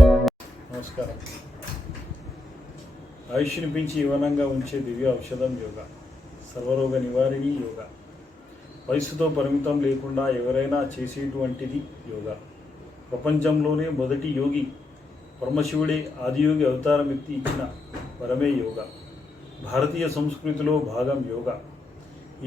నమస్కారం. ఆయుష్ని పెంచి యువనంగా ఉంచే దివ్య ఔషధం యోగా సర్వరోగ నివారిణి యోగా. వయసుతో పరిమితం లేకుండా ఎవరైనా చేసేటువంటిది యోగా. ప్రపంచంలోనే మొదటి యోగి పరమశివుడే ఆదియోగి అవతారం ఎత్తి ఇచ్చిన పరమే యోగా. భారతీయ సంస్కృతిలో భాగం యోగా.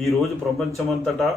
ఈరోజు ప్రపంచమంతటా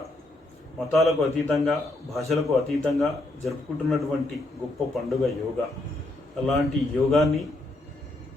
మతాలకు అతీతంగా భాషలకు అతీతంగా జరుపుకుంటున్నటువంటి గొప్ప పండుగ యోగా. అలాంటి యోగాన్ని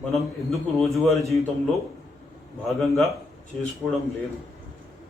మనం ఎందుకు రోజువారీ జీవితంలో భాగంగా చేసుకోవడం లేదు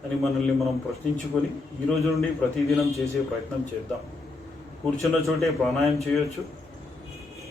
అని మనల్ని మనం ప్రశ్నించుకొని ఈరోజు నుండి ప్రతిదినం చేసే ప్రయత్నం చేద్దాం. కూర్చున్న చోటే ప్రాణాయామం చేయొచ్చు.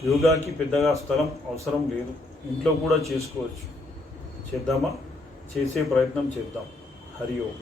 యోగాకి పెద్దగా స్థలం అవసరం లేదు. ఇంట్లో కూడా చేసుకోవచ్చు. చేద్దామా? చేసే ప్రయత్నం చేద్దాం. హరి ఓం.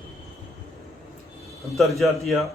అంతర్జాతీయ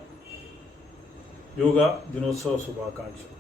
యోగా దినోత్సవ శుభాకాంక్షలు.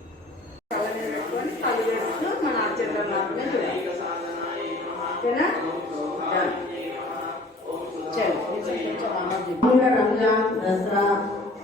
మన ఆచరణ మార్గమే చేయాలి. ఓకేనా? రంజాన్ దసరా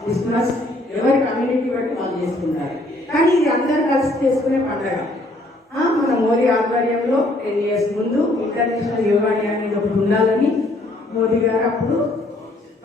క్రిస్మస్ ఎవరి కమ్యూనిటీ బట్టి వాళ్ళు చేసుకుంటారు. కానీ ఇది అందరు కలిసి చేసుకునే పండుగ. మన మోదీ ఆధ్వర్యంలో టెన్ ఇయర్స్ ముందు ఇంటర్నేషనల్ యోగా డే అనేది ఒకటి ఉండాలని మోదీ గారు అప్పుడు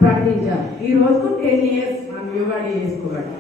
ప్రకటించారు. ఈ రోజు టెన్ ఇయర్స్ మనం యోగా డే చేసుకోవాలి.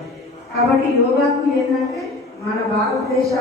కాబట్టి యోగాకు ఏంటంటే మన భారతదేశ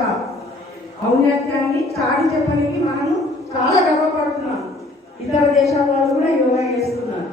ఔన్నత్యాన్ని చాటి చెప్పడానికి మనం చాలా గర్వపడుతున్నాం ఇతర దేశాల వాళ్ళు కూడా యోగా చేస్తున్నారు.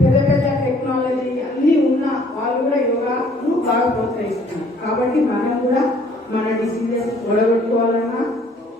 పెద్ద పెద్ద టెక్నాలజీ అన్నీ ఉన్న వాళ్ళు కూడా యోగాను బాగా ప్రోత్సహిస్తున్నారు. కాబట్టి మనం కూడా మన డిసీజెస్ ఓడగొట్టుకోవాలన్నా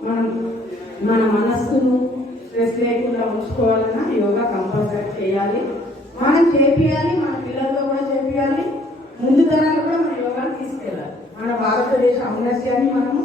మనం మన మనస్సును స్ట్రెస్ లేకుండా ఉంచుకోవాలన్నా యోగా కంపల్సరీ చేయాలి. మనం చేపియాలి మన పిల్లలతో కూడా చేపియాలి. ముందు తరాలు కూడా మన యోగాను తీసుకెళ్ళాలి. మన భారతదేశ ఔన్నత్యాన్ని మనము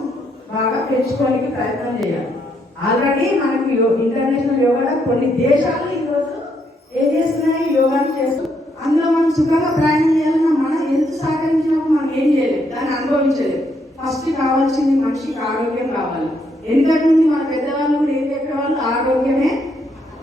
బాగా పెంచుకోవడానికి ప్రయత్నం చేయాలి. ఆల్రెడీ మనకి ఇంటర్నేషనల్ యోగా కొన్ని దేశాలు ఈరోజు ఏం చేస్తున్నాయి? యోగాను చేస్తూ అందులో మనం సుఖంగా ప్రయాణం చేయాలన్నా మనం ఎంత సహకరించినప్పుడు మనం ఏం చేయలేదు దాన్ని అనుభవించలేదు ఫస్ట్ కావాల్సింది మనిషికి ఆరోగ్యం కావాలి. ఎందుకంటే మన పెద్దవాళ్ళు కూడా ఏం చెప్పేవాళ్ళు? ఆరోగ్యమే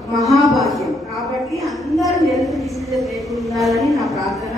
మహాభాగ్యం. కాబట్టి అందరూ హెల్త్ డిసీజెస్ లేకుండా ఉండాలని నా ప్రార్థన.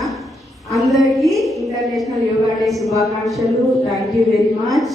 అందరికీ ఇంటర్నేషనల్ యోగా డే శుభాకాంక్షలు. థ్యాంక్ యూ వెరీ మచ్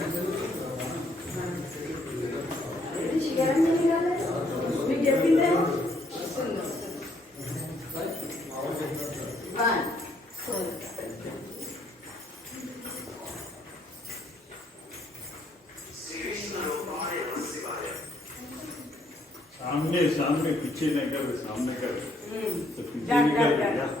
सामने सामने पीछे न कर सामने कर। Hmm. तो पीछे नहीं डन, कर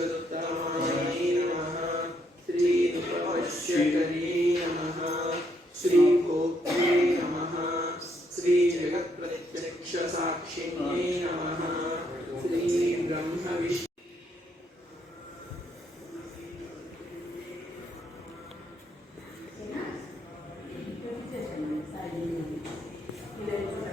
Shut down.